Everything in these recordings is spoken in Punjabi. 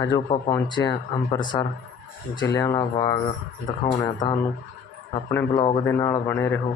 ਅੱਜ ਆਪਾਂ ਪਹੁੰਚੇ ਹਾਂ ਅੰਮ੍ਰਿਤਸਰ, ਜ਼ਿਲ੍ਹਿਆਂ ਵਾਲਾ ਬਾਗ ਦਿਖਾਉਣਾ ਤੁਹਾਨੂੰ। ਆਪਣੇ ਬਲੌਗ ਦੇ ਨਾਲ ਬਣੇ ਰਹੋ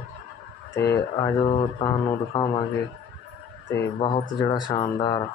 ਅਤੇ ਅੱਜ ਤੁਹਾਨੂੰ ਦਿਖਾਵਾਂਗੇ। ਅਤੇ ਬਹੁਤ ਜਿਹੜਾ ਸ਼ਾਨਦਾਰ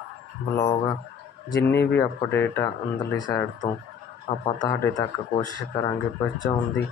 ਬਲੌਗ ਆ, ਜਿੰਨੀ ਵੀ ਅਪਡੇਟ ਆ ਅੰਦਰਲੀ ਸਾਈਡ ਤੋਂ, ਆਪਾਂ ਤੁਹਾਡੇ ਤੱਕ ਕੋਸ਼ਿਸ਼ ਕਰਾਂਗੇ ਪਹੁੰਚਾਉਣ ਦੀ।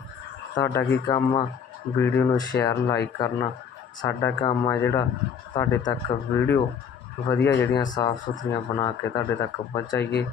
ਤੁਹਾਡਾ ਕੀ ਕੰਮ ਆ? ਵੀਡੀਓ ਨੂੰ ਸ਼ੇਅਰ ਲਾਈਕ ਕਰਨਾ। ਸਾਡਾ ਕੰਮ ਆ ਜਿਹੜਾ ਤੁਹਾਡੇ ਤੱਕ ਵੀਡੀਓ ਵਧੀਆ ਜਿਹੜੀਆਂ ਸਾਫ਼ ਸੁਥਰੀਆਂ ਬਣਾ ਕੇ ਤੁਹਾਡੇ ਤੱਕ ਪਹੁੰਚਾਈਏ।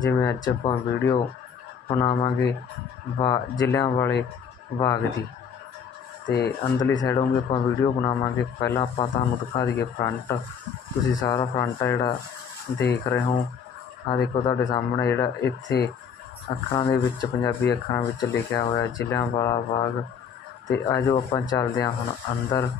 ਜਿਵੇਂ ਅੱਜ ਆਪਾਂ ਵੀਡੀਓ ਬਣਾਵਾਂਗੇ ਬਾ, ਜ਼ਿਲ੍ਹਿਆਂ ਵਾਲੇ ਬਾਗ ਦੀ। ਅਤੇ ਅੰਦਰਲੀ ਸਾਈਡੋਂ ਵੀ ਆਪਾਂ ਵੀਡੀਓ ਬਣਾਵਾਂਗੇ। ਪਹਿਲਾਂ ਆਪਾਂ ਤੁਹਾਨੂੰ ਦਿਖਾ ਦਈਏ ਫਰੰਟ ਤੁਸੀਂ ਸਾਰਾ ਫਰੰਟ ਆ ਜਿਹੜਾ ਦੇਖ ਰਹੇ ਹੋ। ਆਹ ਦੇਖੋ ਤੁਹਾਡੇ ਸਾਹਮਣੇ ਜਿਹੜਾ ਇੱਥੇ ਅੱਖਰਾਂ ਦੇ ਵਿੱਚ, ਪੰਜਾਬੀ ਅੱਖਰਾਂ ਵਿੱਚ ਲਿਖਿਆ ਹੋਇਆ ਜ਼ਿਲ੍ਹਿਆਂ ਵਾਲਾ ਬਾਗ। ਅਤੇ ਆ ਜਾਓ ਆਪਾਂ ਚੱਲਦੇ ਹਾਂ ਹੁਣ ਅੰਦਰ।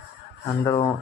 ਅੰਦਰੋਂ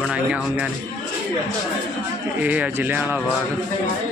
ਬਣਾਈਆਂ ਹੋਈਆਂ ਨੇ। ਤੇ ਇਹ ਹੈ ਜਲ੍ਹਿਆਂਵਾਲਾ ਬਾਗ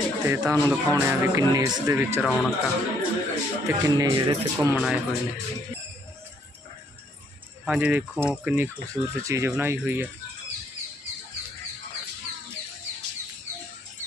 ਅਤੇ ਤੁਹਾਨੂੰ ਦਿਖਾਉਣੇ ਆ ਵੀ ਕਿੰਨੀ ਇਸ ਦੇ ਵਿੱਚ ਰੌਣਕ ਆ ਅਤੇ ਕਿੰਨੇ ਜਿਹੜੇ ਇੱਥੇ ਘੁੰਮਣ ਆਏ ਹੋਏ ਨੇ। ਹਾਂਜੀ, ਦੇਖੋ ਕਿੰਨੀ ਖੂਬਸੂਰਤ ਚੀਜ਼ ਬਣਾਈ ਹੋਈ ਹੈ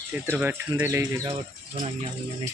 ਤੇ ਇੱਧਰ ਬੈਠਣ ਦੇ ਲਈ ਜਗ੍ਹਾ ਬਣਾਈਆਂ ਹੋਈਆਂ ਨੇ।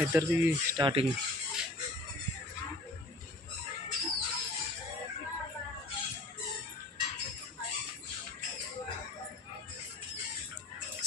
ਇੱਧਰ ਦੀ ਸਟਾਰਟਿੰਗ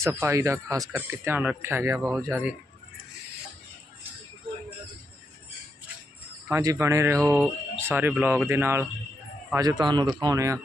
ਸਫ਼ਾਈ ਦਾ ਖਾਸ ਕਰਕੇ ਧਿਆਨ ਰੱਖਿਆ ਗਿਆ ਬਹੁਤ ਜ਼ਿਆਦਾ। ਹਾਂਜੀ, ਬਣੇ ਰਹੋ ਸਾਰੇ ਬਲੌਗ ਦੇ ਨਾਲ। ਅੱਜ ਤੁਹਾਨੂੰ ਦਿਖਾਉਣੇ ਆ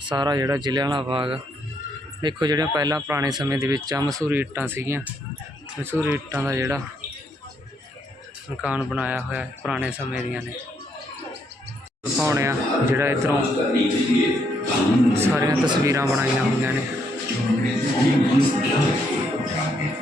ਸਾਰਾ ਜਿਹੜਾ ਜਲ੍ਹਿਆਂਵਾਲਾ ਬਾਗ। ਦੇਖੋ ਜਿਹੜੀਆਂ ਪਹਿਲਾਂ ਪੁਰਾਣੇ ਸਮੇਂ ਦੇ ਵਿੱਚ ਆ ਮਸ਼ਹੂਰੀ ਇੱਟਾਂ ਸੀਗੀਆਂ। ਮਸੂਰੀ ਇੱਟਾਂ ਦਾ ਜਿਹੜਾ ਮਕਾਨ ਬਣਾਇਆ ਹੋਇਆ ਹੈ ਪੁਰਾਣੇ ਸਮੇਂ ਦੀਆਂ ਨੇ। ਦਿਖਾਉਣੇ ਆ ਜਿਹੜਾ ਇੱਧਰੋਂ ਸਾਰੀਆਂ ਤਸਵੀਰਾਂ ਬਣਾਈਆਂ ਹੋਈਆਂ ਨੇ।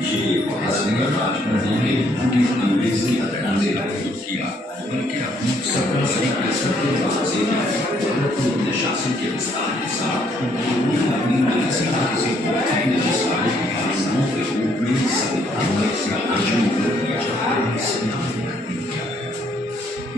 ये राजनगर राजमंडी ने पूरी अंग्रेजी अंधे किया बल्कि अपनी सकल तरीके से शासन के विस्तार के साथ अपनी किसी ना किसी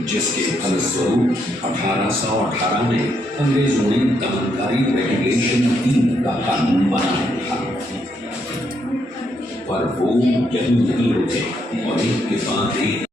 जिसके फलस्वरूप 1818 में अंग्रेजों ने दमनकारी रेगुलेशन तीन का कानून बनाया था पर वो यही नहीं रुके और एक के बाद एक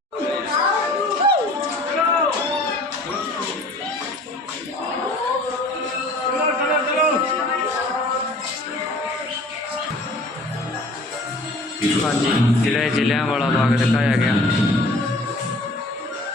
ਹਾਂਜੀ ਜਿਹੜਾ ਇਹ ਜਲ੍ਹਿਆਂਵਾਲਾ ਬਾਗ ਦਿਖਾਇਆ ਗਿਆ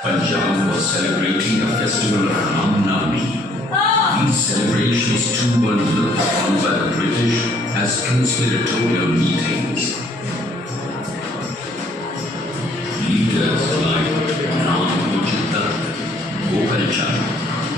Punjab was celebrating a festival of Ram Navami. These celebrations too were looked upon by the British as conspiratorial meetings. Leaders like Ram Ujita, Gopal Chand,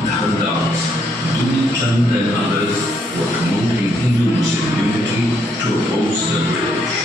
Dhardas, Duli Chand and others were promoting Hindu unity to oppose the British.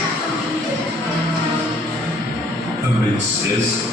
Amidst this,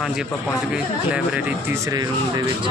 ਹਾਂਜੀ, ਆਪਾਂ ਪਹੁੰਚ ਗਏ ਲਾਇਬ੍ਰੇਰੀ ਤੀਸਰੇ ਰੂਮ ਦੇ ਵਿੱਚ,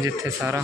ਜਿੱਥੇ ਸਾਰਾ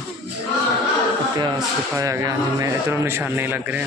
ਇਤਿਹਾਸ ਦਿਖਾਇਆ ਗਿਆ। ਜਿਵੇਂ ਇੱਧਰੋਂ ਨਿਸ਼ਾਨੇ ਲੱਗ ਰਹੇ। ਆ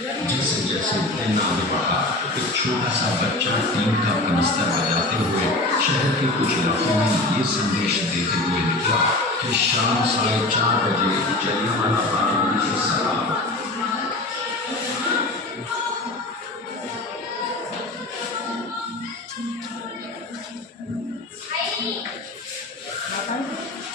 जैसे जैसे दिन आगे बढ़ा एक छोटा सा बच्चा टीम का कनस्तर बजाते हुए शहर के कुछ इलाकों में ये संदेश देते हुए निकला कि शाम साढ़े चार बजे जलियांवाला बाग में ये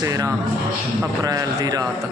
ਤੇਰ੍ਹਾਂ ਅਪ੍ਰੈਲ ਦੀ ਰਾਤ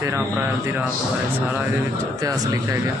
ਤੇਰ੍ਹਾਂ ਅਪ੍ਰੈਲ ਦੀ ਰਾਤ ਬਾਰੇ ਸਾਰਾ ਇਹਦੇ ਵਿੱਚ ਇਤਿਹਾਸ ਲਿਖਿਆ ਗਿਆ।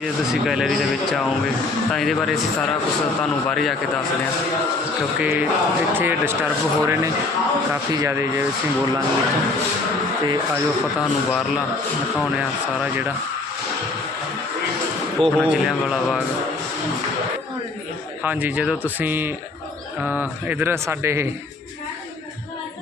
ਜੇ ਤੁਸੀਂ ਗੈਲਰੀ ਦੇ ਵਿੱਚ ਆਓਗੇ ਤਾਂ ਇਹਦੇ ਬਾਰੇ ਅਸੀਂ ਸਾਰਾ ਕੁਝ ਤੁਹਾਨੂੰ ਬਾਹਰ ਜਾ ਕੇ ਦੱਸਦੇ ਹਾਂ ਕਿਉਂਕਿ ਇੱਥੇ ਡਿਸਟਰਬ ਹੋ ਰਹੇ ਨੇ ਕਾਫੀ ਜ਼ਿਆਦਾ ਜੇ ਅਸੀਂ ਬੋਲਾਂਗੇ ਤੇ ਆਜੋ ਆਪਾਂ ਤੁਹਾਨੂੰ ਬਾਹਰਲਾ ਦਿਖਾਉਣੇ ਆ ਸਾਰਾ ਜਿਹੜਾ ਉਹ ਜ਼ਿਲ੍ਹਿਆਂ ਵਾਲਾ ਬਾਗ। ਹਾਂਜੀ ਜਦੋਂ ਤੁਸੀਂ ਇਧਰ ਸਾਡੇ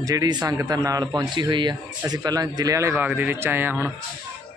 ਜਿਹੜੀ ਸੰਗਤ ਨਾਲ ਪਹੁੰਚੀ ਹੋਈ ਆ। ਅਸੀਂ ਪਹਿਲਾਂ ਜ਼ਿਲ੍ਹੇ ਵਾਲੇ ਬਾਗ ਦੇ ਵਿੱਚ ਆਏ ਆ ਹੁਣ,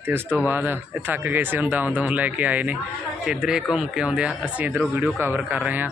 ਤੇ ਉਸ ਤੋਂ ਬਾਅਦ ਇਹ ਥੱਕ ਗਏ ਸੀ, ਹੁਣ ਦਮ ਦਮ ਲੈ ਕੇ ਆਏ ਨੇ। ਤੇ ਇੱਧਰ ਇਹ ਘੁੰਮ ਕੇ ਆਉਂਦੇ ਆ, ਅਸੀਂ ਇੱਧਰੋਂ ਵੀਡੀਓ ਕਵਰ ਕਰ ਰਹੇ ਆ।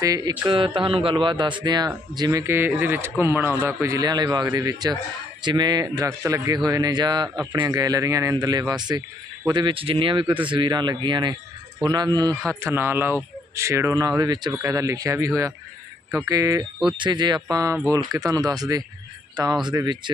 ਤੇ ਇੱਕ ਤੁਹਾਨੂੰ ਗੱਲਬਾਤ ਦੱਸਦੇ ਆ, ਜਿਵੇਂ ਕਿ ਇਹਦੇ ਵਿੱਚ ਘੁੰਮਣ ਆਉਂਦਾ ਕੋਈ ਜ਼ਿਲ੍ਹਿਆਂ ਵਾਲੇ ਬਾਗ ਦੇ ਵਿੱਚ, ਜਿਵੇਂ ਦਰਖਤ ਲੱਗੇ ਹੋਏ ਨੇ ਜਾਂ ਆਪਣੀਆਂ ਗੈਲਰੀਆਂ ਨੇ ਅੰਦਰਲੇ ਪਾਸੇ, ਉਹਦੇ ਵਿੱਚ ਜਿੰਨੀਆਂ ਵੀ ਕੋਈ ਤਸਵੀਰਾਂ ਲੱਗੀਆਂ ਨੇ, ਉਹਨਾਂ ਨੂੰ ਹੱਥ ਨਾ ਲਾਓ, ਛੇੜੋ ਨਾ, ਉਹਦੇ ਵਿੱਚ ਬਕਾਇਦਾ ਲਿਖਿਆ ਵੀ ਹੋਇਆ। ਕਿਉਂਕਿ ਉੱਥੇ ਜੇ ਆਪਾਂ ਬੋਲ ਕੇ ਤੁਹਾਨੂੰ ਦੱਸਦੇ ਤਾਂ ਉਸ ਦੇ ਵਿੱਚ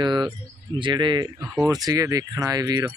ਜਿਹੜੇ ਹੋਰ ਸੀਗੇ ਦੇਖਣ ਆਏ ਵੀਰ,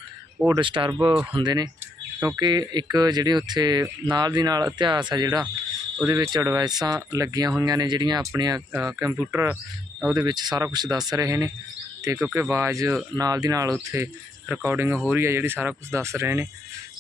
ਉਹ ਡਿਸਟਰਬ ਹੁੰਦੇ ਨੇ। ਕਿਉਂਕਿ ਇੱਕ ਜਿਹੜੀ ਉੱਥੇ ਨਾਲ ਦੀ ਨਾਲ ਇਤਿਹਾਸ ਆ ਜਿਹੜਾ, ਉਹਦੇ ਵਿੱਚ ਐਡਵਾਈਸਾਂ ਲੱਗੀਆਂ ਹੋਈਆਂ ਨੇ ਜਿਹੜੀਆਂ ਆਪਣੀਆਂ ਕੰਪਿਊਟਰ ਉਹਦੇ ਵਿੱਚ ਸਾਰਾ ਕੁਝ ਦੱਸ ਰਹੇ ਨੇ। ਤੇ ਕਿਉਂਕਿ ਆਵਾਜ਼ ਨਾਲ ਦੀ ਨਾਲ ਉੱਥੇ ਰਿਕਾਰਡਿੰਗ ਹੋ ਰਹੀ ਹੈ ਜਿਹੜੀ ਸਾਰਾ ਕੁਝ ਦੱਸ ਰਹੇ ਨੇ।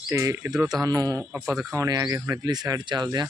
ਤੇ ਇਧਰੋਂ ਤੁਹਾਨੂੰ ਆਪਾਂ ਦਿਖਾਉਣੇ ਆਗੇ ਹੁਣ ਇਧਰਲੀ ਸਾਈਡ ਚੱਲਦੇ ਆ।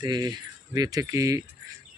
ਤੇ ਵੀ ਇੱਥੇ ਕੀ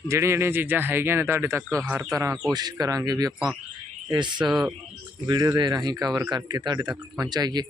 ਜਿਹੜੀਆਂ ਜਿਹੜੀਆਂ ਚੀਜ਼ਾਂ ਹੈਗੀਆਂ ਨੇ ਤੁਹਾਡੇ ਤੱਕ ਹਰ ਤਰ੍ਹਾਂ ਕੋਸ਼ਿਸ਼ ਕਰਾਂਗੇ ਵੀ ਆਪਾਂ ਇਸ ਵੀਡੀਓ ਦੇ ਰਾਹੀਂ ਕਵਰ ਕਰਕੇ ਤੁਹਾਡੇ ਤੱਕ ਪਹੁੰਚਾਈਏ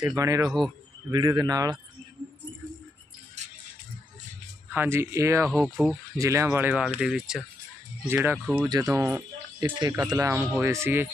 ਤੇ ਬਣੇ ਰਹੋ ਵੀਡੀਓ ਦੇ ਨਾਲ। ਹਾਂਜੀ, ਇਹ ਆ ਉਹ ਖੂਹ ਜ਼ਿਲ੍ਹਿਆਂ ਵਾਲੇ ਬਾਗ ਦੇ ਵਿੱਚ, ਜਿਹੜਾ ਖੂਹ ਜਦੋਂ ਇੱਥੇ ਕਤਲੇਆਮ ਹੋਏ ਸੀਗੇ,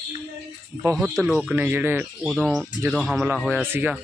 ਬਹੁਤ ਲੋਕ ਨੇ ਜਿਹੜੇ ਉਦੋਂ ਜਦੋਂ ਹਮਲਾ ਹੋਇਆ ਸੀਗਾ।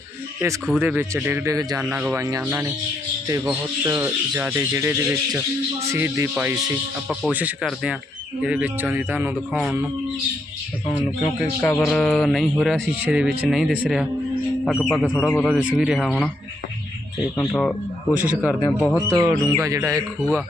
ਇਸ ਖੂਹ ਦੇ ਵਿੱਚ ਡਿੱਗ ਡਿੱਗ ਜਾਨਾਂ ਗਵਾਈਆਂ ਉਹਨਾਂ ਨੇ ਤੇ ਬਹੁਤ ਜ਼ਿਆਦਾ ਜਿਹੜੇ ਇਹਦੇ ਵਿੱਚ ਸ਼ਹੀਦੀ ਪਾਈ ਸੀ। ਆਪਾਂ ਕੋਸ਼ਿਸ਼ ਕਰਦੇ ਹਾਂ ਇਹਦੇ ਵਿੱਚੋਂ ਦੀ ਤੁਹਾਨੂੰ ਦਿਖਾਉਣ ਨੂੰ। ਦਿਖਾਉਣ ਨੂੰ ਕਿਉਂਕਿ ਕਵਰ ਨਹੀਂ ਹੋ ਰਿਹਾ, ਸ਼ੀਸ਼ੇ ਦੇ ਵਿੱਚ ਨਹੀਂ ਦਿਸ ਰਿਹਾ। ਲਗਭਗ ਥੋੜਾ ਬਹੁਤਾ ਦਿਸ ਵੀ ਰਿਹਾ ਹੋਣਾ। ਤੇ ਕੰਟਰੋਲ ਕੋਸ਼ਿਸ਼ ਕਰਦੇ ਹਾਂ। ਬਹੁਤ ਡੂੰਘਾ ਜਿਹੜਾ ਇਹ ਖੂਹ ਆ,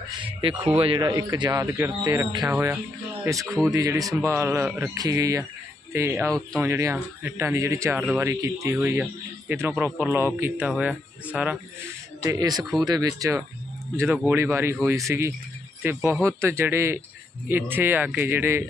ਇਹ ਖੂਹ ਆ ਜਿਹੜਾ ਇੱਕ ਯਾਦਗਿਰ ਤੇ ਰੱਖਿਆ ਹੋਇਆ। ਇਸ ਖੂਹ ਦੀ ਜਿਹੜੀ ਸੰਭਾਲ ਰੱਖੀ ਗਈ ਆ ਤੇ ਆ ਉੱਤੋਂ ਜਿਹੜੀਆਂ ਇੱਟਾਂ ਦੀ ਜਿਹੜੀ ਚਾਰ ਦੀਵਾਰੀ ਕੀਤੀ ਹੋਈ ਆ। ਇਧਰੋਂ ਪ੍ਰੋਪਰ ਲੌਕ ਕੀਤਾ ਹੋਇਆ ਸਾਰਾ। ਤੇ ਇਸ ਖੂਹ ਦੇ ਵਿੱਚ ਜਦੋਂ ਗੋਲੀਬਾਰੀ ਹੋਈ ਸੀਗੀ, ਤੇ ਬਹੁਤ ਜਿਹੜੇ ਇੱਥੇ ਆ ਕੇ ਜਿਹੜੇ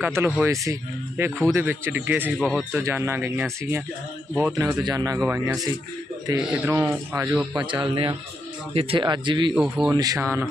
ਕਤਲ ਹੋਏ ਸੀ, ਇਹ ਖੂਹ ਦੇ ਵਿੱਚ ਡਿੱਗੇ ਸੀ, ਬਹੁਤ ਜਾਨਾਂ ਗਈਆਂ ਸੀਗੀਆਂ, ਬਹੁਤ ਨੇ ਉਹ ਜਾਨਾਂ ਗਵਾਈਆਂ ਸੀ। ਤੇ ਇਧਰੋਂ ਆਜੋ ਆਪਾਂ ਚੱਲਦੇ ਆ ਇੱਥੇ ਅੱਜ ਵੀ ਉਹ ਨਿਸ਼ਾਨ,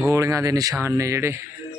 ਗੋਲੀਆਂ ਦੇ ਨਿਸ਼ਾਨ ਨੇ ਜਿਹੜੇ,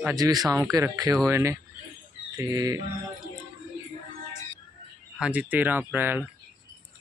ਅੱਜ ਵੀ ਸਾਂਭ ਕੇ ਰੱਖੇ ਹੋਏ ਨੇ। ਤੇ ਹਾਂਜੀ 13 ਅਪ੍ਰੈਲ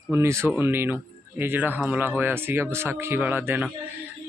1919 ਨੂੰ ਇਹ ਜਿਹੜਾ ਹਮਲਾ ਹੋਇਆ ਸੀਗਾ ਵਿਸਾਖੀ ਵਾਲਾ ਦਿਨ,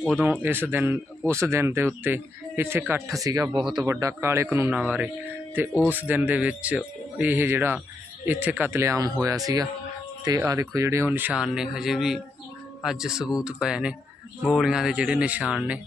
ਉਦੋਂ ਇਸ ਦਿਨ, ਉਸ ਦਿਨ ਦੇ ਉੱਤੇ ਇੱਥੇ ਇਕੱਠ ਸੀਗਾ ਬਹੁਤ ਵੱਡਾ ਕਾਲੇ ਕਾਨੂੰਨਾਂ ਬਾਰੇ ਤੇ ਉਸ ਦਿਨ ਦੇ ਵਿੱਚ ਇਹ ਜਿਹੜਾ ਇੱਥੇ ਕਤਲੇਆਮ ਹੋਇਆ ਸੀਗਾ ਤੇ ਆ ਦੇਖੋ ਜਿਹੜੇ ਉਹ ਨਿਸ਼ਾਨ ਨੇ, ਹਜੇ ਵੀ ਅੱਜ ਸਬੂਤ ਪਏ ਨੇ, ਗੋਲੀਆਂ ਦੇ ਜਿਹੜੇ ਨਿਸ਼ਾਨ ਨੇ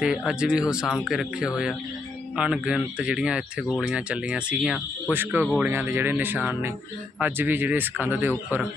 ਤੇ ਅੱਜ ਵੀ ਉਹ ਸਾਂਭ ਕੇ ਰੱਖੇ ਹੋਏ ਆ। ਅਣਗਿਣਤ ਜਿਹੜੀਆਂ ਇੱਥੇ ਗੋਲੀਆਂ ਚੱਲੀਆਂ ਸੀਗੀਆਂ ਕੁਛ ਕੁ ਗੋਲੀਆਂ ਦੇ ਜਿਹੜੇ ਨਿਸ਼ਾਨ ਨੇ, ਅੱਜ ਵੀ ਜਿਹੜੇ ਇਸ ਕੰਧ ਦੇ ਉੱਪਰ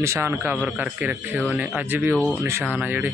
ਨਿਸ਼ਾਨ ਕਵਰ ਕਰਕੇ ਰੱਖੇ ਹੋਏ ਨੇ, ਅੱਜ ਵੀ ਉਹ ਨਿਸ਼ਾਨ ਆ ਜਿਹੜੇ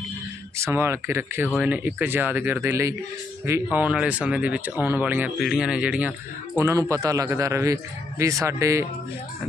ਸੰਭਾਲ ਕੇ ਰੱਖੇ ਹੋਏ ਨੇ, ਇੱਕ ਯਾਦਗਾਰ ਦੇ ਲਈ ਵੀ ਆਉਣ ਵਾਲੇ ਸਮੇਂ ਦੇ ਵਿੱਚ ਆਉਣ ਵਾਲੀਆਂ ਪੀੜ੍ਹੀਆਂ ਨੇ ਜਿਹੜੀਆਂ, ਉਹਨਾਂ ਨੂੰ ਪਤਾ ਲੱਗਦਾ ਰਹੇ ਵੀ ਸਾਡੇ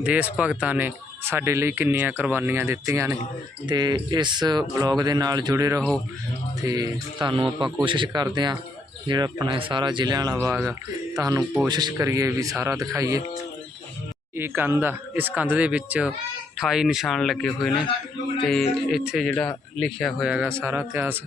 ਦੇਸ਼ ਭਗਤਾਂ ਨੇ ਸਾਡੇ ਲਈ ਕਿੰਨੀਆਂ ਕੁਰਬਾਨੀਆਂ ਦਿੱਤੀਆਂ ਨੇ। ਤੇ ਇਸ ਵਲੌਗ ਦੇ ਨਾਲ ਜੁੜੇ ਰਹੋ, ਤੇ ਤੁਹਾਨੂੰ ਆਪਾਂ ਕੋਸ਼ਿਸ਼ ਕਰਦੇ ਹਾਂ ਜਿਹੜਾ ਆਪਣਾ ਸਾਰਾ ਜ਼ਿਲ੍ਹਿਆਂ ਵਾਲਾ ਬਾਗ ਆ, ਤੁਹਾਨੂੰ ਕੋਸ਼ਿਸ਼ ਕਰੀਏ ਵੀ ਸਾਰਾ ਦਿਖਾਈਏ। ਇਹ ਕੰਧ ਆ, ਇਸ ਕੰਧ ਦੇ ਵਿੱਚ 28 ਨਿਸ਼ਾਨ ਲੱਗੇ ਹੋਏ ਨੇ ਤੇ ਇੱਥੇ ਜਿਹੜਾ ਲਿਖਿਆ ਹੋਇਆ ਹੈਗਾ ਸਾਰਾ ਇਤਿਹਾਸ,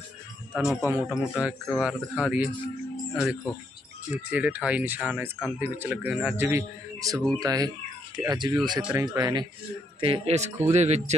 ਤੁਹਾਨੂੰ ਆਪਾਂ ਮੋਟਾ ਮੋਟਾ ਇੱਕ ਵਾਰ ਦਿਖਾ ਦਈਏ। ਆ ਦੇਖੋ, ਇੱਥੇ ਜਿਹੜੇ 28 ਨਿਸ਼ਾਨ ਇਸ ਕੰਧ ਦੇ ਵਿੱਚ ਲੱਗੇ ਹੋਏ ਨੇ। ਅੱਜ ਵੀ ਸਬੂਤ ਆ ਇਹ ਤੇ ਅੱਜ ਵੀ ਉਸੇ ਤਰ੍ਹਾਂ ਹੀ ਪਏ ਨੇ ਤੇ ਇਸ ਖੂਹ ਦੇ ਵਿੱਚ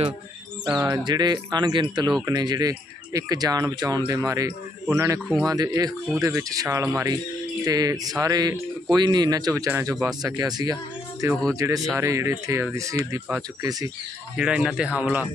ਜਿਹੜੇ ਅਣਗਿਣਤ ਲੋਕ ਨੇ, ਜਿਹੜੇ ਇੱਕ ਜਾਨ ਬਚਾਉਣ ਦੇ ਮਾਰੇ। ਉਹਨਾਂ ਨੇ ਖੂਹਾਂ ਦੇ, ਇਹ ਖੂਹ ਦੇ ਵਿੱਚ ਛਾਲ ਮਾਰੀ ਤੇ ਸਾਰੇ, ਕੋਈ ਨਹੀਂ ਇਹਨਾਂ ਚੋਂ ਵਿਚਾਰਿਆਂ ਚੋਂ ਬਚ ਸਕਿਆ ਸੀਗਾ ਤੇ ਉਹ ਜਿਹੜੇ ਸਾਰੇ ਜਿਹੜੇ ਇੱਥੇ ਆਪਦੀ ਸ਼ਹੀਦੀ ਪਾ ਚੁੱਕੇ ਸੀ, ਜਿਹੜਾ ਇਹਨਾਂ ਤੇ ਹਮਲਾ,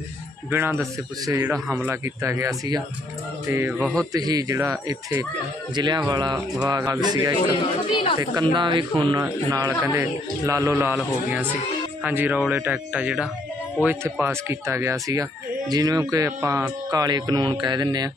ਬਿਨਾਂ ਦੱਸੇ ਪੁੱਛੇ ਜਿਹੜਾ ਹਮਲਾ ਕੀਤਾ ਗਿਆ ਸੀਗਾ ਤੇ ਬਹੁਤ ਹੀ ਜਿਹੜਾ ਇੱਥੇ ਜ਼ਿਲ੍ਹਿਆਂ ਵਾਲਾ ਬਾਗ ਸੀਗਾ ਇੱਕ ਤੇ ਕੰਧਾਂ ਵੀ ਖੂਨ ਨਾਲ ਕਹਿੰਦੇ ਲਾਲੋ ਲਾਲ ਹੋ ਗਈਆਂ ਸੀ। ਹਾਂਜੀ, ਰੌਲੇ ਟੈਕਟ ਆ ਜਿਹੜਾ। ਉਹ ਇੱਥੇ ਪਾਸ ਕੀਤਾ ਗਿਆ ਸੀਗਾ, ਜਿਹਨੂੰ ਕਿ ਆਪਾਂ ਕਾਲੇ ਕਾਨੂੰਨ ਕਹਿ ਦਿੰਦੇ ਆ।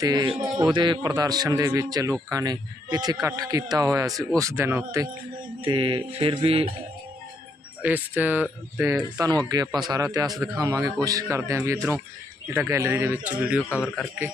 ਤੇ ਉਹਦੇ ਪ੍ਰਦਰਸ਼ਨ ਦੇ ਵਿੱਚ ਲੋਕਾਂ ਨੇ ਇੱਥੇ ਇਕੱਠ ਕੀਤਾ ਹੋਇਆ ਸੀ ਉਸ ਦਿਨ ਉੱਤੇ। ਤੇ ਫਿਰ ਵੀ ਇਸ ਤੇ ਤੁਹਾਨੂੰ ਅੱਗੇ ਆਪਾਂ ਸਾਰਾ ਇਤਿਹਾਸ ਦਿਖਾਵਾਂਗੇ, ਕੋਸ਼ਿਸ਼ ਕਰਦੇ ਹਾਂ ਵੀ ਇਧਰੋਂ ਜਿਹੜਾ ਗੈਲਰੀ ਦੇ ਵਿੱਚ ਵੀਡੀਓ ਕਵਰ ਕਰਕੇ।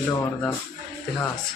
ਲਾਹੌਰ ਦਾ ਇਤਿਹਾਸ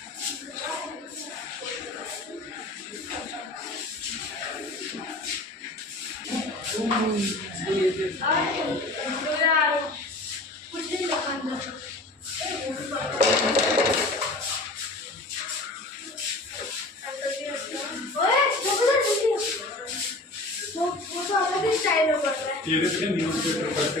वो वो तो अलग ही स्टाइल में पड़ रहा है ये देखिए न्यूज़पेपर पढ़ते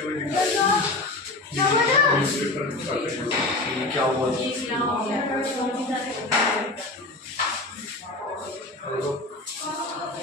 हुए क्या हुआ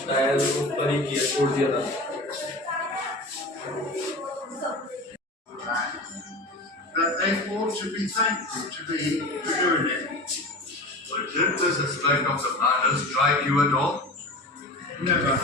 टायर ऊपर ही किया छोड़ दिया था that they ought to be thankful to be doing it. Well, did the suspect of the madness strike you at all? Never.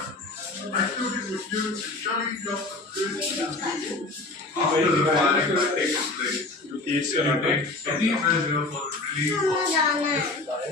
After the filing, take place. You take any measure for relief of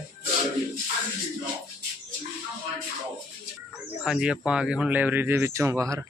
ਹਾਂਜੀ ਆਪਾਂ ਆ ਗਏ ਹੁਣ ਲਾਇਬ੍ਰੇਰੀ ਦੇ ਵਿੱਚੋਂ ਬਾਹਰ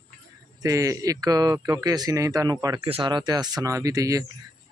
ਤੇ ਇੱਕ ਕਿਉਂਕਿ ਅਸੀਂ ਨਹੀਂ ਤੁਹਾਨੂੰ ਪੜ੍ਹ ਕੇ ਸਾਰਾ ਇਤਿਹਾਸ ਸੁਣਾ ਵੀ ਦਈਏ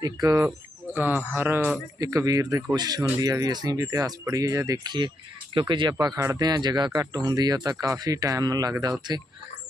ਇੱਕ ਅ, ਹਰ ਇੱਕ ਵੀਰ ਦੀ ਕੋਸ਼ਿਸ਼ ਹੁੰਦੀ ਆ ਵੀ ਅਸੀਂ ਵੀ ਇਤਿਹਾਸ ਪੜ੍ਹੀਏ ਜਾਂ ਦੇਖੀਏ ਕਿਉਂਕਿ ਜੇ ਆਪਾਂ ਖੜਦੇ ਆ ਜਗ੍ਹਾ ਘੱਟ ਹੁੰਦੀ ਆ ਤਾਂ ਕਾਫੀ ਟਾਈਮ ਲੱਗਦਾ ਉੱਥੇ।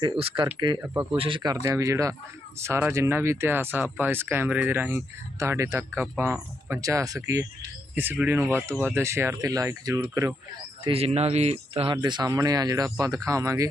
ਤੇ ਉਸ ਕਰਕੇ ਆਪਾਂ ਕੋਸ਼ਿਸ਼ ਕਰਦੇ ਆ ਵੀ ਜਿਹੜਾ ਸਾਰਾ ਜਿੰਨਾ ਵੀ ਇਤਿਹਾਸ ਆ, ਆਪਾਂ ਇਸ ਕੈਮਰੇ ਦੇ ਰਾਹੀਂ ਤੁਹਾਡੇ ਤੱਕ ਆਪਾਂ ਪਹੁੰਚਾ ਸਕੀਏ। ਇਸ ਵੀਡੀਓ ਨੂੰ ਵੱਧ ਤੋਂ ਵੱਧ ਸ਼ੇਅਰ ਤੇ ਲਾਈਕ ਜ਼ਰੂਰ ਕਰਿਓ। ਤੇ ਜਿੰਨਾ ਵੀ ਤੁਹਾਡੇ ਸਾਹਮਣੇ ਆ, ਜਿਹੜਾ ਆਪਾਂ ਦਿਖਾਵਾਂਗੇ,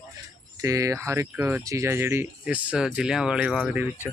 ਤੇ ਹਰ ਇੱਕ ਚੀਜ਼ ਆ ਜਿਹੜੀ ਇਸ ਜ਼ਿਲ੍ਹਿਆਂ ਵਾਲੇ ਬਾਗ ਦੇ ਵਿੱਚ,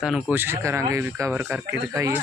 ਤੁਹਾਨੂੰ ਕੋਸ਼ਿਸ਼ ਕਰਾਂਗੇ ਵੀ ਕਵਰ ਕਰਕੇ ਦਿਖਾਈਏ।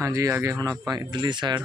ਹਾਂਜੀ ਆ ਗਏ ਹੁਣ ਆਪਾਂ ਇਧਰਲੀ ਸਾਈਡ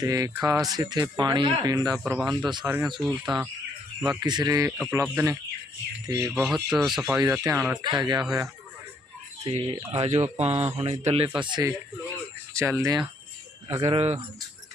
ਤੇ ਖਾਸ ਇੱਥੇ ਪਾਣੀ ਪੀਣ ਦਾ ਪ੍ਰਬੰਧ, ਸਾਰੀਆਂ ਸਹੂਲਤਾਂ ਬਾਕੀ ਸਿਰੇ ਉਪਲਬਧ ਨੇ। ਤੇ ਬਹੁਤ ਸਫ਼ਾਈ ਦਾ ਧਿਆਨ ਰੱਖਿਆ ਗਿਆ ਹੋਇਆ। ਤੇ ਆਜੋ ਆਪਾਂ ਹੁਣ ਇਧਰਲੇ ਪਾਸੇ ਚੱਲਦੇ ਆਂ। ਅਗਰ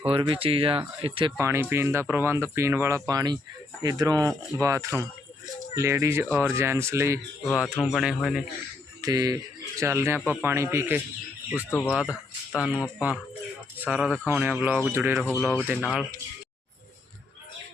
ਹੋਰ ਵੀ ਚੀਜ਼ ਆ ਇੱਥੇ ਪਾਣੀ ਪੀਣ ਦਾ ਪ੍ਰਬੰਧ, ਪੀਣ ਵਾਲਾ ਪਾਣੀ, ਇਧਰੋਂ ਬਾਥਰੂਮ। ਲੇਡੀਜ਼ ਔਰ ਜੈਂਟਸ ਲਈ ਬਾਥਰੂਮ ਬਣੇ ਹੋਏ ਨੇ। ਤੇ ਚੱਲਦੇ ਆਂ ਆਪਾਂ ਪਾਣੀ ਪੀ ਕੇ। ਉਸ ਤੋਂ ਬਾਅਦ ਤੁਹਾਨੂੰ ਆਪਾਂ ਸਾਰਾ ਦਿਖਾਉਣੇ ਆ ਵਲੌਗ ਜੁੜੇ ਰਹੋ ਵਲੌਗ ਦੇ ਨਾਲ।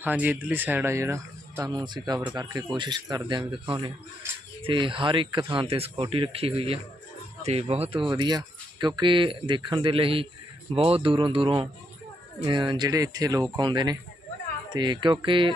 ਹਾਂਜੀ, ਇਧਰਲੀ ਸਾਈਡ ਆ ਜਿਹੜਾ, ਤੁਹਾਨੂੰ ਅਸੀਂ ਕਵਰ ਕਰਕੇ ਕੋਸ਼ਿਸ਼ ਕਰਦੇ ਆਂ ਵੀ ਦਿਖਾਉਣੇ ਆ। ਤੇ ਹਰ ਇੱਕ ਥਾਂ ਤੇ ਸਿਕਿਉਰਟੀ ਰੱਖੀ ਹੋਈ ਆ, ਤੇ ਬਹੁਤ ਵਧੀਆ, ਕਿਉਂਕਿ ਦੇਖਣ ਦੇ ਲਈ ਬਹੁਤ ਦੂਰੋਂ ਦੂਰੋਂ ਜਿਹੜੇ ਇੱਥੇ ਲੋਕ ਆਉਂਦੇ ਨੇ। ਤੇ ਕਿਉਂਕਿ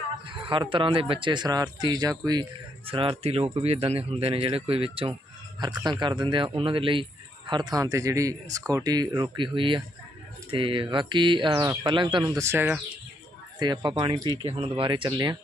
ਹਰ ਤਰ੍ਹਾਂ ਦੇ ਬੱਚੇ ਸ਼ਰਾਰਤੀ ਜਾਂ ਕੋਈ ਸ਼ਰਾਰਤੀ ਲੋਕ ਵੀ ਇਦਾਂ ਦੇ ਹੁੰਦੇ ਨੇ, ਜਿਹੜੇ ਕੋਈ ਵਿੱਚੋਂ ਹਰਕਤਾਂ ਕਰ ਦਿੰਦੇ ਆ, ਉਹਨਾਂ ਦੇ ਲਈ ਹਰ ਥਾਂ ਤੇ ਜਿਹੜੀ ਸਿਕਿਉਰਟੀ ਰੋਕੀ ਹੋਈ ਆ। ਤੇ ਬਾਕੀ ਪਹਿਲਾਂ ਵੀ ਤੁਹਾਨੂੰ ਦੱਸਿਆ ਹੈਗਾ, ਤੇ ਆਪਾਂ ਪਾਣੀ ਪੀ ਕੇ ਹੁਣ ਦੁਬਾਰੇ ਚੱਲੇ ਆ।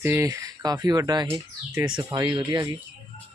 ਤੇ ਕਾਫੀ ਵੱਡਾ ਇਹ, ਤੇ ਸਫ਼ਾਈ ਵਧੀਆ ਗਈ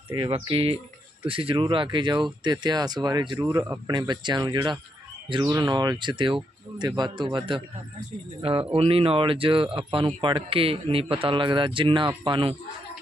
ਤੇ ਬਾਕੀ ਤੁਸੀਂ ਜ਼ਰੂਰ ਆ ਕੇ ਜਾਓ ਤੇ ਇਤਿਹਾਸ ਬਾਰੇ ਜ਼ਰੂਰ ਆਪਣੇ ਬੱਚਿਆਂ ਨੂੰ ਜਿਹੜਾ ਜ਼ਰੂਰ ਨੌਲੇਜ ਦਿਓ। ਤੇ ਵੱਧ ਤੋਂ ਵੱਧ ਉਨੀ ਨੌਲੇਜ ਆਪਾਂ ਨੂੰ ਪੜ੍ਹ ਕੇ ਨਹੀਂ ਪਤਾ ਲੱਗਦਾ, ਜਿੰਨਾ ਆਪਾਂ ਨੂੰ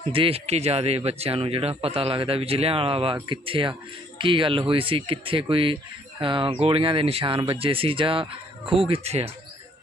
ਦੇਖ ਕੇ ਜ਼ਿਆਦਾ ਬੱਚਿਆਂ ਨੂੰ ਜਿਹੜਾ ਪਤਾ ਲੱਗਦਾ ਵੀ ਜ਼ਿਲ੍ਹਿਆਂ ਵਾਲਾ ਵਾ ਕਿੱਥੇ ਆ ਕੀ ਗੱਲ ਹੋਈ ਸੀ? ਕਿੱਥੇ ਕੋਈ ਗੋਲੀਆਂ ਦੇ ਨਿਸ਼ਾਨ ਵੱਜੇ ਸੀ ਜਾਂ ਖੂਹ ਕਿੱਥੇ ਆ?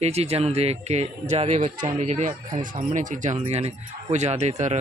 ਇਹ ਚੀਜ਼ਾਂ ਨੂੰ ਦੇਖ ਕੇ ਜ਼ਿਆਦਾ ਬੱਚਿਆਂ ਦੇ ਜਿਹੜੇ ਅੱਖਾਂ ਦੇ ਸਾਹਮਣੇ ਚੀਜ਼ਾਂ ਹੁੰਦੀਆਂ ਨੇ, ਉਹ ਜ਼ਿਆਦਾਤਰ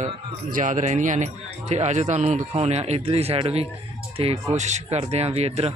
ਯਾਦ ਰਹਿੰਦੀਆਂ ਨੇ। ਤੇ ਅੱਜ ਤੁਹਾਨੂੰ ਦਿਖਾਉਂਦੇ ਆ ਇਧਰਲੀ ਸਾਈਡ ਵੀ ਤੇ ਕੋਸ਼ਿਸ਼ ਕਰਦੇ ਆ ਵੀ ਇੱਧਰ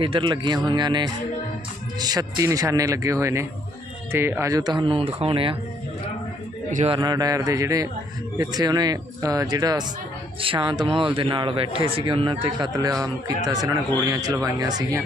ਇੱਧਰ ਲੱਗੀਆਂ ਹੋਈਆਂ ਨੇ। 36 ਨਿਸ਼ਾਨੇ ਲੱਗੇ ਹੋਏ ਨੇ। ਤੇ ਅੱਜ ਤੁਹਾਨੂੰ ਦਿਖਾਉਂਦੇ ਆ ਜਵਾਰਨਾ ਡਾਇਰ ਦੇ ਜਿਹੜੇ ਇੱਥੇ ਉਹਨੇ ਜਿਹੜਾ ਸ਼ਾਂਤ ਮਾਹੌਲ ਦੇ ਨਾਲ ਬੈਠੇ ਸੀਗੇ, ਉਹਨਾਂ ਤੇ ਕਤਲੇਆਮ ਕੀਤਾ ਸੀ, ਉਹਨਾਂ ਨੇ ਗੋਲੀਆਂ ਚਲਵਾਈਆਂ ਸੀਗੀਆਂ।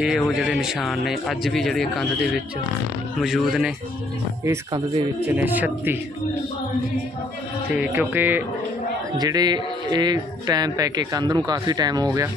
ਇਹ ਉਹ ਜਿਹੜੇ ਨਿਸ਼ਾਨ ਨੇ, ਅੱਜ ਵੀ ਜਿਹੜੇ ਕੰਧ ਦੇ ਵਿੱਚ ਮੌਜੂਦ ਨੇ। ਇਸ ਕੰਧ ਦੇ ਵਿੱਚ ਨੇ 36 ਤੇ ਕਿਉਂਕਿ ਜਿਹੜੇ ਇਹ ਟਾਈਮ ਪੈ ਕੇ ਕੰਧ ਨੂੰ ਕਾਫੀ ਟਾਈਮ ਹੋ ਗਿਆ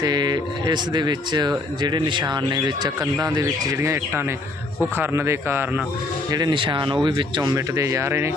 ਤੇ ਇਸ ਦੇ ਵਿੱਚ ਜਿਹੜੇ ਨਿਸ਼ਾਨ ਨੇ ਵਿੱਚ, ਕੰਧਾਂ ਦੇ ਵਿੱਚ ਜਿਹੜੀਆਂ ਇੱਟਾਂ ਨੇ, ਉਹ ਖਰਨ ਦੇ ਕਾਰਨ ਜਿਹੜੇ ਨਿਸ਼ਾਨ ਉਹ ਵੀ ਵਿੱਚੋਂ ਮਿਟਦੇ ਜਾ ਰਹੇ ਨੇ।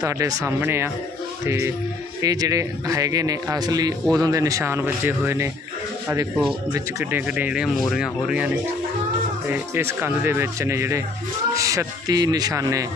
ਤੁਹਾਡੇ ਸਾਹਮਣੇ ਆ ਤੇ ਇਹ ਜਿਹੜੇ ਹੈਗੇ ਨੇ, ਅਸਲੀ ਉਦੋਂ ਦੇ ਨਿਸ਼ਾਨ ਵੱਜੇ ਹੋਏ ਨੇ। ਆ ਦੇਖੋ, ਵਿੱਚ ਕਿੱਡੇ ਕਿੱਡੇ ਜਿਹੜੀਆਂ ਮੋਰੀਆਂ ਹੋ ਰਹੀਆਂ ਨੇ ਤੇ ਇਸ ਕੰਧ ਦੇ ਵਿੱਚ ਨੇ ਜਿਹੜੇ 36 ਨਿਸ਼ਾਨੇ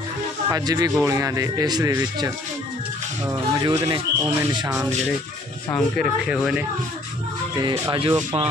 ਅੱਜ ਵੀ ਗੋਲੀਆਂ ਦੇ, ਇਸ ਦੇ ਵਿੱਚ ਮੌਜੂਦ ਨੇ। ਉਵੇਂ ਨਿਸ਼ਾਨ ਜਿਹੜੇ ਸਾਂਭ ਕੇ ਰੱਖੇ ਹੋਏ ਨੇ। ਤੇ ਆਜੋ ਆਪਾਂ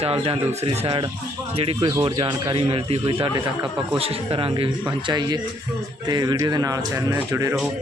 ਚੱਲਦੇ ਹਾਂ ਦੂਸਰੀ ਸਾਈਡ ਜਿਹੜੀ ਕੋਈ ਹੋਰ ਜਾਣਕਾਰੀ ਮਿਲਦੀ ਹੋਈ ਤੁਹਾਡੇ ਤੱਕ ਆਪਾਂ ਕੋਸ਼ਿਸ਼ ਕਰਾਂਗੇ ਵੀ ਪਹੁੰਚਾਈਏ ਤੇ ਵੀਡੀਓ ਦੇ ਨਾਲ ਚੈਨਲ ਨਾਲ ਜੁੜੇ ਰਹੋ।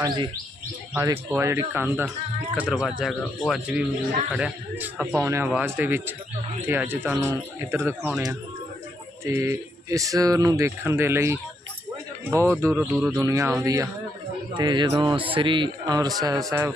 ਹਾਂਜੀ ਆ ਦੇਖੋ ਆ ਜਿਹੜੀ ਕੰਧ ਆ, ਇੱਕ ਦਰਵਾਜ਼ਾ ਹੈਗਾ, ਉਹ ਅੱਜ ਵੀ ਮੌਜੂਦ ਖੜਿਆ। ਆਪਾਂ ਆਉਂਦੇ ਹਾਂ ਆਵਾਜ਼ ਦੇ ਵਿੱਚ ਤੇ ਅੱਜ ਤੁਹਾਨੂੰ ਇੱਧਰ ਦਿਖਾਉਣੇ ਆ ਤੇ ਇਸ ਨੂੰ ਦੇਖਣ ਦੇ ਲਈ ਬਹੁਤ ਦੂਰੋਂ ਦੂਰੋਂ ਦੁਨੀਆ ਆਉਂਦੀ ਆ। ਤੇ ਜਦੋਂ ਸ੍ਰੀ ਅੰਮ੍ਰਿਤਸਰ ਸਾਹਿਬ,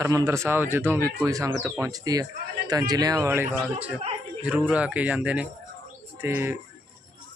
ਹਰਿਮੰਦਰ ਸਾਹਿਬ ਜਦੋਂ ਵੀ ਕੋਈ ਸੰਗਤ ਪਹੁੰਚਦੀ ਆ, ਤਾਂ ਜ਼ਿਲ੍ਹਿਆਂ ਵਾਲੇ ਬਾਗ 'ਚ ਜ਼ਰੂਰ ਆ ਕੇ ਜਾਂਦੇ ਨੇ ਤੇ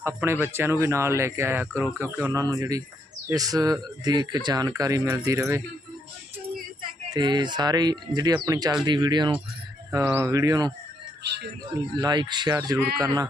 ਆਪਣੇ ਬੱਚਿਆਂ ਨੂੰ ਵੀ ਨਾਲ ਲੈ ਕੇ ਆਇਆ ਕਰੋ, ਕਿਉਂਕਿ ਉਹਨਾਂ ਨੂੰ ਜਿਹੜੀ ਇਸ ਦੀ ਇੱਕ ਜਾਣਕਾਰੀ ਮਿਲਦੀ ਰਹੇ ਤੇ ਸਾਰੇ ਜਿਹੜੀ ਆਪਣੀ ਚੱਲਦੀ ਵੀਡੀਓ ਨੂੰ ਵੀਡੀਓ ਨੂੰ ਲਾਈਕ ਸ਼ੇਅਰ ਜ਼ਰੂਰ ਕਰਨਾ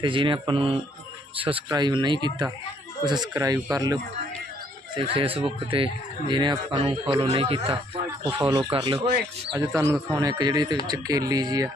ਤੇ ਜਿਹਨੇ ਆਪਾਂ ਨੂੰ ਸਬਸਕ੍ਰਾਈਬ ਨਹੀਂ ਕੀਤਾ, ਉਹ ਸਬਸਕ੍ਰਾਈਬ ਕਰ ਲਓ। ਤੇ ਫੇਸਬੁੱਕ ਤੇ ਜਿਹਨੇ ਆਪਾਂ ਨੂੰ ਫੋਲੋ ਨਹੀਂ ਕੀਤਾ, ਉਹ ਫੋਲੋ ਕਰ ਲਿਓ। ਅੱਜ ਤੁਹਾਨੂੰ ਦਿਖਾਉਣੇ ਇੱਕ ਜਿਹੜੀ ਇਹਦੇ ਵਿੱਚ ਕੇਲੀ ਜੀ ਆ।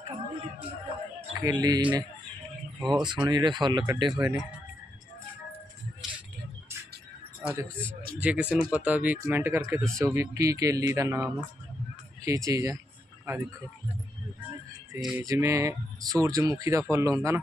ਕੇਲੀ ਜੀ ਨੇ ਬਹੁਤ ਸੋਹਣੇ ਜਿਹੜੇ ਫੁੱਲ ਕੱਢੇ ਹੋਏ ਨੇ। ਆ ਦੇਖ, ਜੇ ਕਿਸੇ ਨੂੰ ਪਤਾ ਵੀ ਕਮੈਂਟ ਕਰਕੇ ਦੱਸਿਓ ਵੀ ਕੀ ਕੇਲੀ ਦਾ ਨਾਮ ਕੀ ਚੀਜ਼ ਆ। ਆ ਦੇਖੋ। ਤੇ ਜਿਵੇਂ ਸੂਰਜਮੁਖੀ ਦਾ ਫੁੱਲ ਹੁੰਦਾ ਨਾ,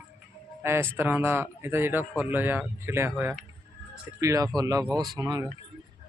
ਇਸ ਤਰ੍ਹਾਂ ਦਾ ਇਹਦਾ ਜਿਹੜਾ ਫੁੱਲ ਆ ਖਿਲਿਆ ਹੋਇਆ, ਤੇ ਪੀਲਾ ਫੁੱਲ ਆ, ਬਹੁਤ ਸੋਹਣਾ ਹੈਗਾ।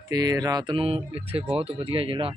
ਤੇ ਰਾਤ ਨੂੰ ਇੱਥੇ ਬਹੁਤ ਵਧੀਆ ਜਿਹੜਾ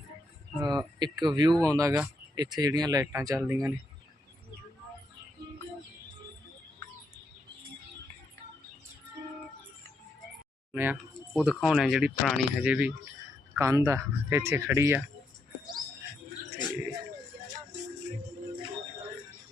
ਇੱਕ ਵਿਊ ਆਉਂਦਾ ਗਾ ਇੱਥੇ ਜਿਹੜੀਆਂ ਲਾਈਟਾਂ ਚੱਲਦੀਆਂ ਨੇ। ਆ, ਉਹ ਦਿਖਾਉਣੇ ਜਿਹੜੀ ਪੁਰਾਣੀ ਹਜੇ ਵੀ ਕੰਧ ਆ, ਇੱਥੇ ਖੜੀ ਆ। ਤੇ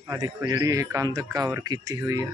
ਆ ਦੇਖੋ ਜਿਹੜੀ ਇਹ ਕੰਧ ਕਵਰ ਕੀਤੀ ਹੋਈ ਆ।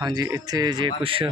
ਹਾਂਜੀ, ਇੱਥੇ ਜੇ ਕੁਛ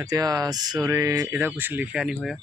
ਇਤਿਹਾਸ ਉਰੇ ਇਹਦਾ ਕੁਛ ਲਿਖਿਆ ਨਹੀਂ ਹੋਇਆ।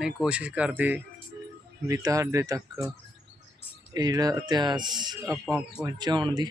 ਨਹੀਂ, ਕੋਸ਼ਿਸ਼ ਕਰਦੇ ਵੀ ਤੁਹਾਡੇ ਤੱਕ ਇਹ ਜਿਹੜਾ ਇਤਿਹਾਸ ਆਪਾਂ ਪਹੁੰਚਾਉਣ ਦੀ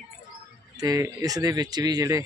ਤੇ ਇਸ ਦੇ ਵਿੱਚ ਵੀ ਜਿਹੜੇ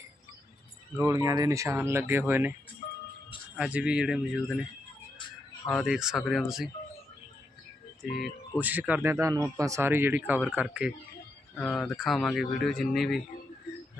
ਗੋਲੀਆਂ ਦੇ ਨਿਸ਼ਾਨ ਲੱਗੇ ਹੋਏ ਨੇ, ਅੱਜ ਵੀ ਜਿਹੜੇ ਮੌਜੂਦ ਨੇ, ਆਹ ਦੇਖ ਸਕਦੇ ਹੋ ਤੁਸੀਂ। ਤੇ ਕੋਸ਼ਿਸ਼ ਕਰਦੇ ਹਾਂ ਤੁਹਾਨੂੰ ਆਪਾਂ ਸਾਰੀ ਜਿਹੜੀ ਕਵਰ ਕਰਕੇ ਦਿਖਾਵਾਂਗੇ ਵੀਡੀਓ ਜਿੰਨੀ ਵੀ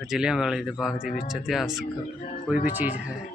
ਜਲਿਆਂਵਾਲੇ ਦੇ ਬਾਗ ਦੇ ਵਿੱਚ ਇਤਿਹਾਸਕ ਕੋਈ ਵੀ ਚੀਜ਼ ਹੈ।